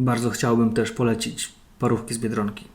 Bardzo chciałbym też polecić parówki z Biedronki.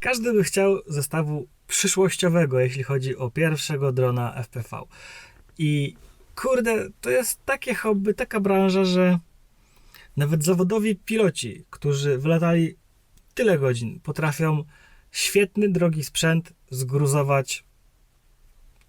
Każdy by chciał zestawu przyszłościowego, jeśli chodzi o pierwszego drona FPV. I kurde, to jest takie hobby, taka branża, że nawet zawodowi piloci, którzy wylatali tyle godzin, potrafią świetny, drogi sprzęt zgruzować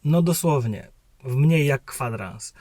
no dosłownie w mniej jak kwadrans.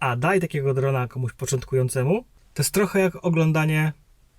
A daj takiego drona komuś początkującemu, to jest trochę jak oglądanie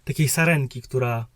takiej sarenki, która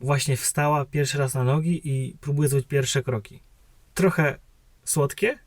właśnie wstała pierwszy raz na nogi i próbuje zrobić pierwsze kroki. Trochę słodkie,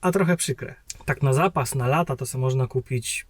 a trochę przykre. Tak na zapas, na lata to sobie można kupić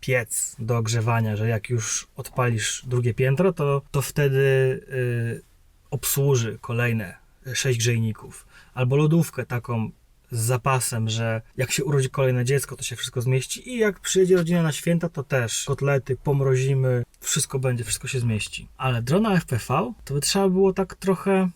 piec do ogrzewania, że jak już odpalisz drugie piętro, to, to wtedy y, obsłuży kolejne sześć grzejników. Albo lodówkę taką z zapasem, że jak się urodzi kolejne dziecko, to się wszystko zmieści i jak przyjedzie rodzina na święta, to też kotlety pomrozimy, wszystko będzie, wszystko się zmieści. Ale drona FPV to by trzeba było tak trochę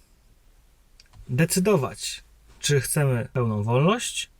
decydować, czy chcemy pełną wolność,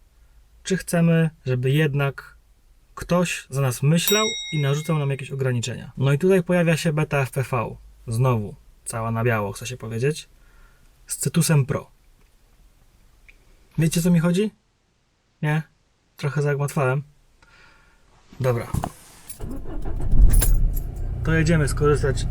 czy chcemy, żeby jednak ktoś za nas myślał i narzucał nam jakieś ograniczenia. No i tutaj pojawia się beta FPV. Znowu, cała na biało, chcę się powiedzieć. Z Cetusem Pro. Wiecie co mi chodzi? Nie? Trochę zagmatwałem. Dobra. To jedziemy skorzystać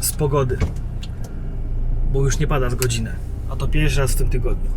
z pogody. Bo już nie pada z godzinę. A to pierwszy raz w tym tygodniu.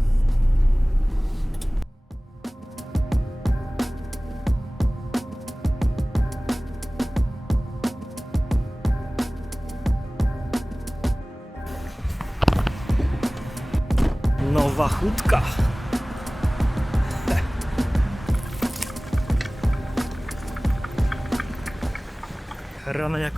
Nowa chódka.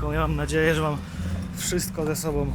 Ja mam nadzieję, że mam wszystko ze sobą.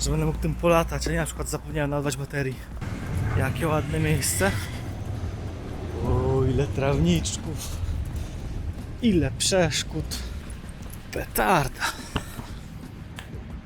Że będę mógł tym polatać, a nie na przykład zapomniałem nadać baterii. Jakie ładne miejsce. O, ile trawniczków. Ile przeszkód. Petarda.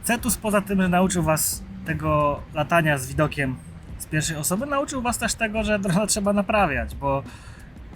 Cetus poza tym, że nauczył Was tego latania z widokiem z pierwszej osoby, nauczył Was też tego, że drona trzeba naprawiać, bo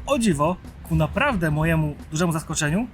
o dziwo, ku naprawdę mojemu dużemu zaskoczeniu,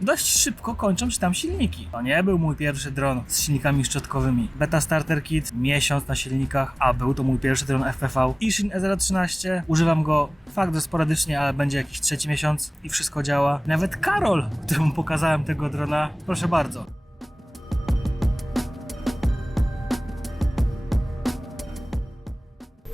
dość szybko kończą się tam silniki. To nie był mój pierwszy dron z silnikami szczotkowymi. Beta Starter Kit, miesiąc na silnikach, a był to mój pierwszy dron FPV. Ishin E013, używam go fakt, że sporadycznie, ale będzie jakiś trzeci miesiąc i wszystko działa. Nawet Karol, któremu pokazałem tego drona, proszę bardzo.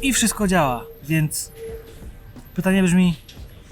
I wszystko działa, więc pytanie brzmi,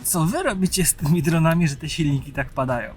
co wy robicie z tymi dronami, że te silniki tak padają?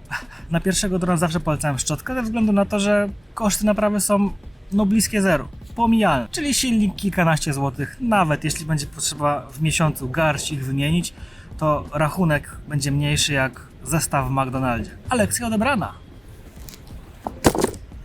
Na pierwszego drona zawsze polecałem szczotkę, ze względu na to, że koszty naprawy są no bliskie zeru. Pomijalne, czyli silnik kilkanaście złotych, nawet jeśli będzie potrzeba w miesiącu garść ich wymienić, to rachunek będzie mniejszy jak zestaw w McDonaldzie. A lekcja odebrana.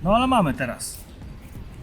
No ale mamy teraz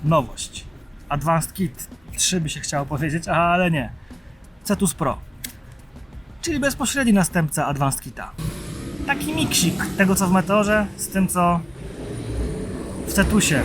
nowość. Advanced Kit 3 by się chciało powiedzieć, ale nie. Cetus Pro. Czyli bezpośredni następca Advanced Kita. Taki miksik tego co w Meteorze z tym co w Cetusie.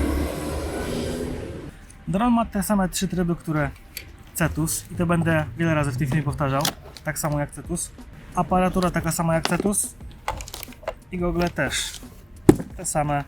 Dron ma te same trzy tryby, które Cetus i to będę wiele razy w tym filmie powtarzał. Tak samo jak Cetus. Aparatura taka sama jak Cetus i gogle też te same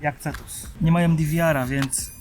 jak Cetus. Nie mają DVR-a, więc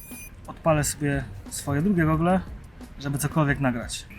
odpalę sobie swoje drugie gogle, żeby cokolwiek nagrać.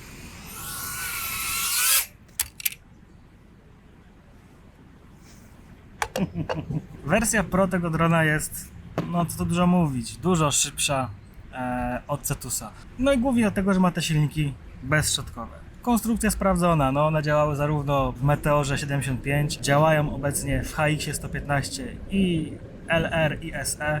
Wersja Pro tego drona jest, no co tu dużo mówić, dużo szybsza e, od Cetusa. No i głównie dlatego, że ma te silniki bezszczotkowe. Konstrukcja sprawdzona, no one działały zarówno w Meteorze 75, działają obecnie w HX 115 i LR i SE.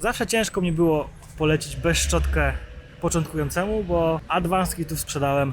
Zawsze ciężko mi było polecić bezszczotkę początkującemu, bo Advanced kitów sprzedałem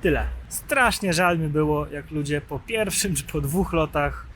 tyle. Strasznie żal mi było, jak ludzie po pierwszym czy po dwóch lotach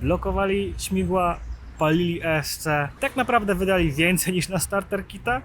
blokowali śmigła, palili ESC. Tak naprawdę wydali więcej niż na starter kita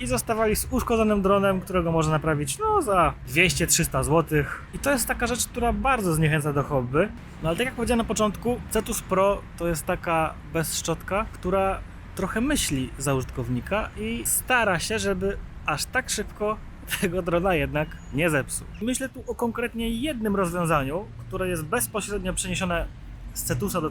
i zostawali z uszkodzonym dronem, którego można naprawić no za 200-300 zł. I to jest taka rzecz, która bardzo zniechęca do hobby. No ale tak jak powiedziałem na początku, Cetus Pro to jest taka bezszczotka, która trochę myśli za użytkownika i stara się, żeby aż tak szybko tego drona jednak nie zepsuł. Myślę tu o konkretnie jednym rozwiązaniu, które jest bezpośrednio przeniesione z Cetusa do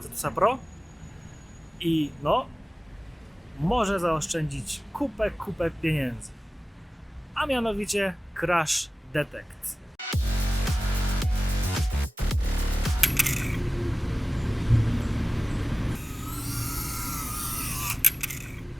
Cetusa Pro i no, może zaoszczędzić kupę, kupę pieniędzy. A mianowicie Crash Detect.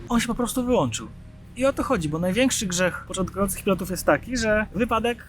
On się po prostu wyłączył. I o to chodzi, bo największy grzech początkujących pilotów jest taki, że wypadek,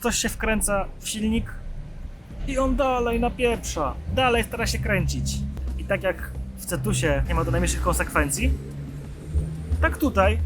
coś się wkręca w silnik i on dalej napieprza, dalej stara się kręcić. I tak jak w Cetusie nie ma to najmniejszych konsekwencji, tak tutaj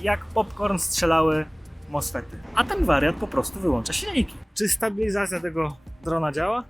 jak popcorn strzelały MOSFETy. A ten wariat po prostu wyłącza silniki. Czy stabilizacja tego drona działa?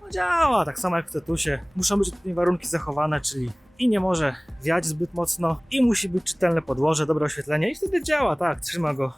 No działa, tak samo jak w Cetusie. Muszą być odpowiednie warunki zachowane, czyli i nie może wiać zbyt mocno, i musi być czytelne podłoże, dobre oświetlenie i wtedy działa, tak, trzyma go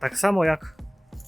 tak samo jak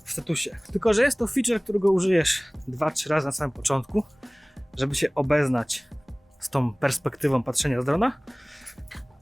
w Cetusie. Tylko, że jest to feature, którego użyjesz 2-3 razy na samym początku, żeby się obeznać z tą perspektywą patrzenia z drona,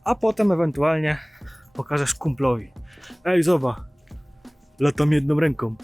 a potem ewentualnie pokażesz kumplowi. Ej, zobacz, latam jedną ręką.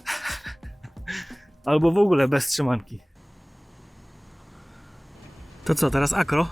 Albo w ogóle bez trzymanki. To co, teraz akro?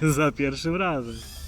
Za pierwszym razem.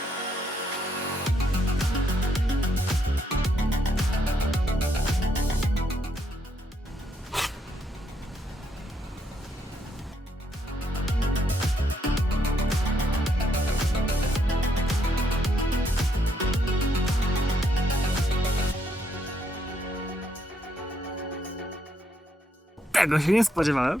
Tego się nie spodziewałem.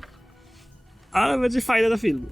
Ale będzie fajne do filmu.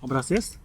Obraz jest?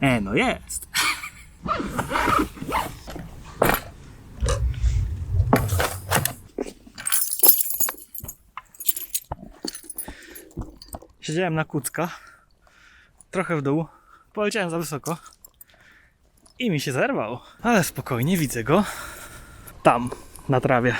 E, no jest. Siedziałem na kucka, trochę w dół, poleciałem za wysoko i mi się zerwał. Ale spokojnie, widzę go tam, na trawie.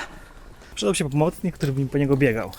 Przydał się pomocnik, który by mi po niego biegał.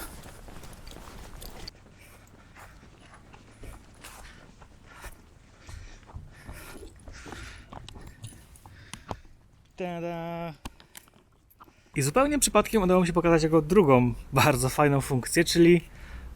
Tada. I zupełnie przypadkiem udało mi się pokazać jego drugą bardzo fajną funkcję, czyli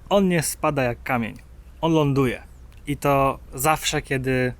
on nie spada jak kamień. On ląduje. I to zawsze, kiedy,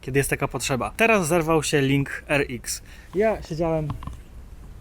kiedy jest taka potrzeba. Teraz zerwał się Link RX. Ja siedziałem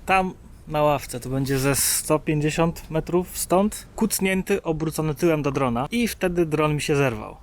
tam na ławce, to będzie ze 150 metrów stąd, kucnięty, obrócony tyłem do drona i wtedy dron mi się zerwał.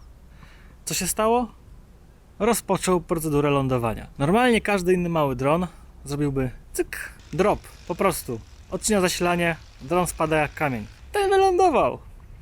Co się stało? Rozpoczął procedurę lądowania. Normalnie każdy inny mały dron zrobiłby cyk, drop, po prostu. Odcina zasilanie, dron spada jak kamień. Ten wylądował.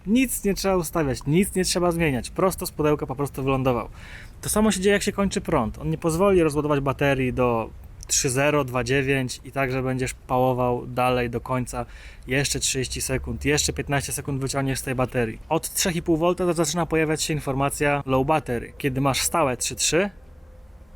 Nic nie trzeba ustawiać, nic nie trzeba zmieniać. Prosto z pudełka po prostu wylądował. To samo się dzieje, jak się kończy prąd. On nie pozwoli rozładować baterii do 3.0, 2.9 i tak, że będziesz pałował dalej do końca jeszcze 30 sekund, jeszcze 15 sekund wyciągniesz z tej baterii. Od 3,5 V to zaczyna pojawiać się informacja low battery. Kiedy masz stałe 3.3,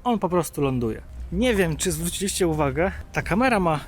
on po prostu ląduje. Nie wiem, czy zwróciliście uwagę, ta kamera ma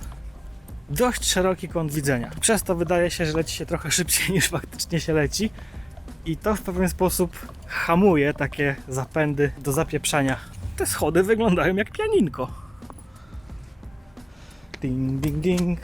dość szeroki kąt widzenia. Przez to wydaje się, że leci się trochę szybciej niż faktycznie się leci. I to w pewien sposób hamuje takie zapędy do zapieprzania. Te schody wyglądają jak pianinko. Ding, ding, ding.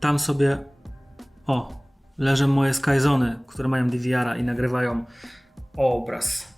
Tam sobie, o, leżą moje Skyzony, które mają DVR-a i nagrywają obraz.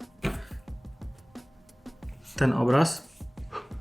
Ten obraz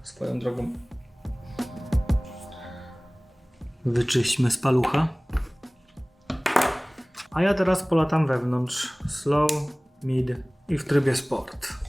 swoją drogą wyczyśćmy z palucha. A ja teraz polatam wewnątrz. Slow, mid i w trybie sport.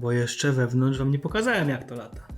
Bo jeszcze wewnątrz wam nie pokazałem jak to lata.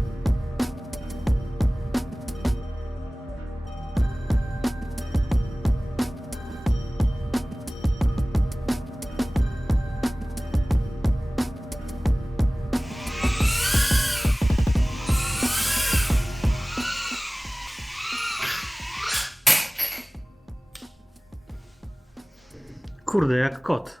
Kurde, jak kot.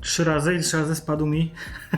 Trzy razy i trzy razy spadł mi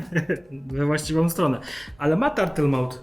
we właściwą stronę. Ale ma turtle mode,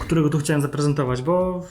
którego tu chciałem zaprezentować, bo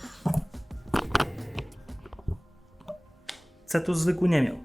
Cetus zwykły nie miał.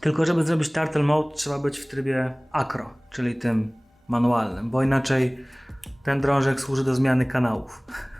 Tylko żeby zrobić turtle mode trzeba być w trybie acro, czyli tym manualnym, bo inaczej ten drążek służy do zmiany kanałów.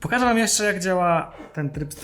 Pokażę wam jeszcze jak działa ten tryb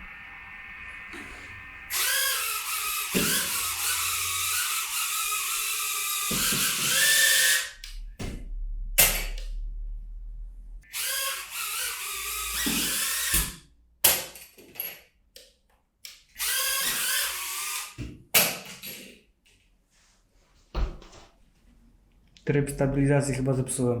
Tryb stabilizacji chyba zepsułem.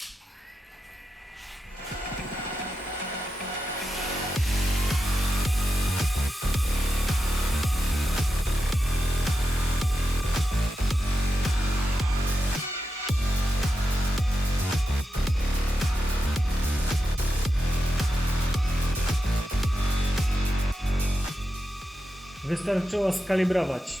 Wystarczyło skalibrować.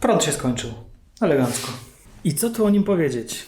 Prąd się skończył. Elegancko. I co tu o nim powiedzieć?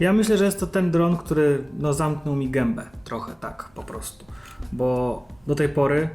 Ja myślę, że jest to ten dron, który no, zamknął mi gębę trochę, tak po prostu. Bo do tej pory,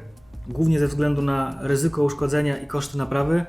głównie ze względu na ryzyko uszkodzenia i koszty naprawy,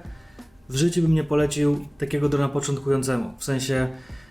w życiu bym nie polecił takiego drona początkującemu. W sensie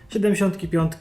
75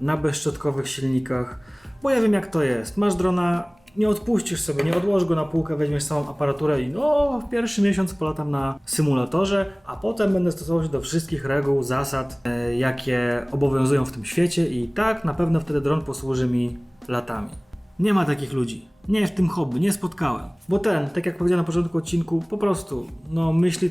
na bezszczotkowych silnikach, bo ja wiem jak to jest. Masz drona, nie odpuścisz sobie, nie odłożysz go na półkę, weźmiesz całą aparaturę i no, w pierwszy miesiąc polatam na symulatorze, a potem będę stosował się do wszystkich reguł, zasad, e, jakie obowiązują w tym świecie i tak na pewno wtedy dron posłuży mi latami. Nie ma takich ludzi. Nie w tym hobby, nie spotkałem. Bo ten, tak jak powiedziałem na początku odcinku, po prostu, no myśli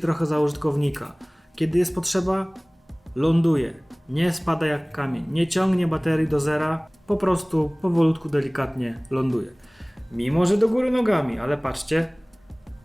trochę za użytkownika. Kiedy jest potrzeba, ląduje. Nie spada jak kamień, nie ciągnie baterii do zera, po prostu powolutku, delikatnie ląduje. Mimo, że do góry nogami, ale patrzcie,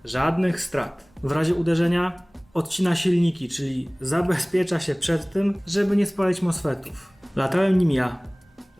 żadnych strat. W razie uderzenia odcina silniki, czyli zabezpiecza się przed tym, żeby nie spalić mosfetów. Latałem nim ja,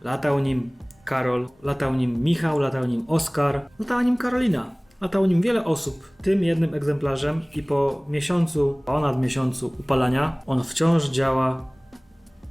latał nim Karol, latał nim Michał, latał nim Oskar, latała nim Karolina. Latało nim wiele osób, tym jednym egzemplarzem i po miesiącu, ponad miesiącu upalania, on wciąż działa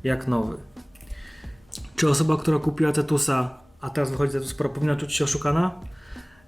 jak nowy. Czy osoba, która kupiła Tetusa, a teraz wychodzi Tetus Pro, powinna czuć się oszukana?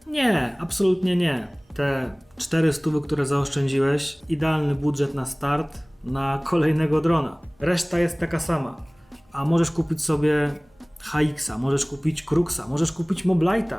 Nie, absolutnie nie. Te 400, które zaoszczędziłeś, idealny budżet na start na kolejnego drona. Reszta jest taka sama. A możesz kupić sobie HX-a, możesz kupić Cruxa, możesz kupić Moblite'a.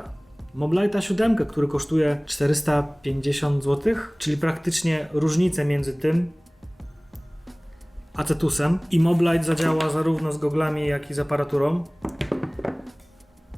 Moblite'a 7, który kosztuje 450 zł, czyli praktycznie różnicę między tym a Tetusem. I Moblite zadziała zarówno z goglami, jak i z aparaturą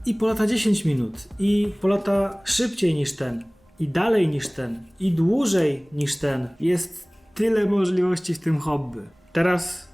i polata 10 minut, i polata szybciej niż ten, i dalej niż ten, i dłużej niż ten. Jest tyle możliwości w tym hobby. Teraz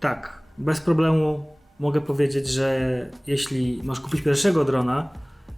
tak, bez problemu mogę powiedzieć, że jeśli masz kupić pierwszego drona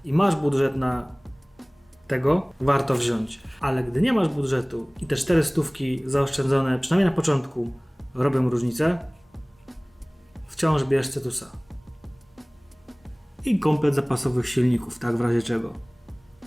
i masz budżet na tego, warto wziąć. Ale gdy nie masz budżetu i te cztery stówki zaoszczędzone, przynajmniej na początku, robią różnicę, wciąż bierz Cetusa i komplet zapasowych silników, tak w razie czego.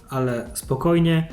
Ale spokojnie,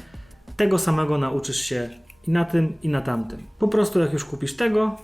tego samego nauczysz się i na tym, i na tamtym. Po prostu jak już kupisz tego,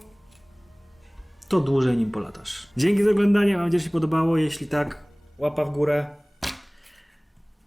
to dłużej nim polatasz. Dzięki za oglądanie, mam nadzieję, że się podobało. Jeśli tak, łapa w górę.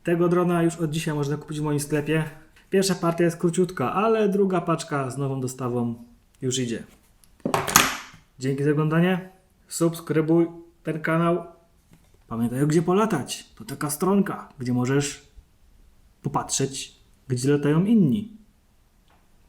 Tego drona już od dzisiaj można kupić w moim sklepie. Pierwsza partia jest króciutka, ale druga paczka z nową dostawą już idzie. Dzięki za oglądanie. Subskrybuj ten kanał. Pamiętaj, gdzie polatać. To taka stronka, gdzie możesz popatrzeć, gdzie latają inni.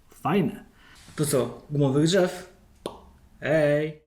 Fajne. To co, gumowych drzew? Hej!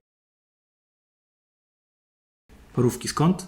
Porówki skąd?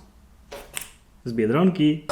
Z Biedronki.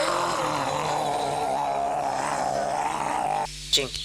Dzięki.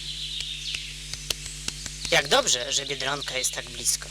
Jak dobrze, że Biedronka jest tak blisko.